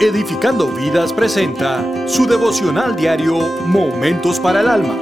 Edificando Vidas presenta su devocional diario Momentos para el Alma.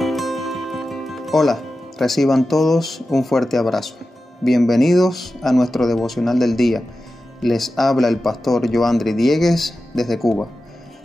Hola, reciban todos un fuerte abrazo. Bienvenidos a nuestro devocional del día. Les habla el pastor Joandri Diegues desde Cuba.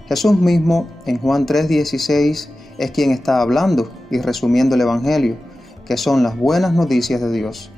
Jesús mismo en Juan 3:16 es quien está hablando y resumiendo el Evangelio, que son las buenas noticias de Dios,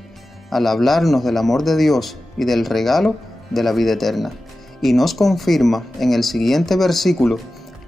al hablarnos del amor de Dios y del regalo de la vida eterna y nos confirma en el siguiente versículo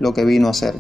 lo que vino a hacer.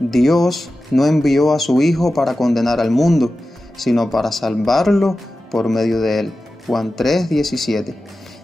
Dios no envió a su Hijo para condenar al mundo, sino para salvarlo por medio de él. Juan 3, 17.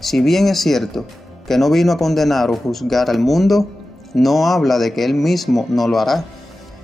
Si bien es cierto que no vino a condenar o juzgar al mundo, no habla de que él mismo no lo hará,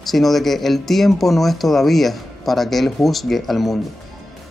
sino de que el tiempo no es todavía para que él juzgue al mundo.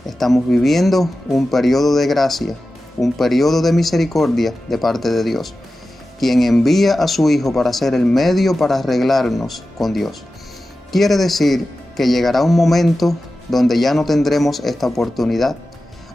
Estamos viviendo un periodo de gracia un periodo de misericordia de parte de Dios, quien envía a su Hijo para ser el medio para arreglarnos con Dios. Quiere decir que llegará un momento donde ya no tendremos esta oportunidad,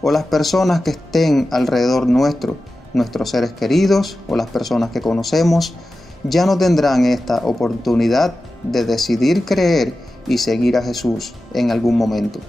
o las personas que estén alrededor nuestro, nuestros seres queridos o las personas que conocemos, ya no tendrán esta oportunidad de decidir creer y seguir a Jesús en algún momento.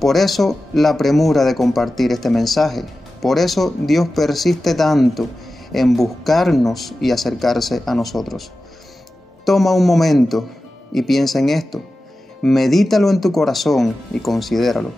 Por eso la premura de compartir este mensaje, por eso Dios persiste tanto en buscarnos y acercarse a nosotros. Toma un momento y piensa en esto. Medítalo en tu corazón y considéralo.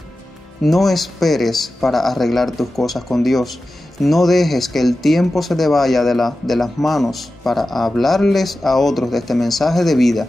No esperes para arreglar tus cosas con Dios. No dejes que el tiempo se te vaya de, de las manos para hablarles a otros de este mensaje de vida.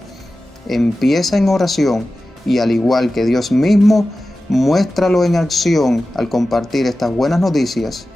Empieza en oración y al igual que Dios mismo, Muéstralo en acción al compartir estas buenas noticias.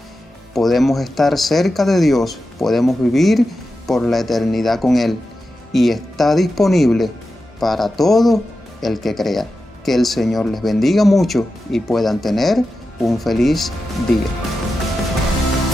Podemos estar cerca de Dios, podemos vivir por la eternidad con Él y está disponible para todo el que crea. Que el Señor les bendiga mucho y puedan tener un feliz día.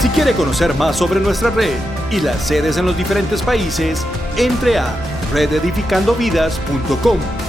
Si quiere conocer más sobre nuestra red y las sedes en los diferentes países, entre a rededificandovidas.com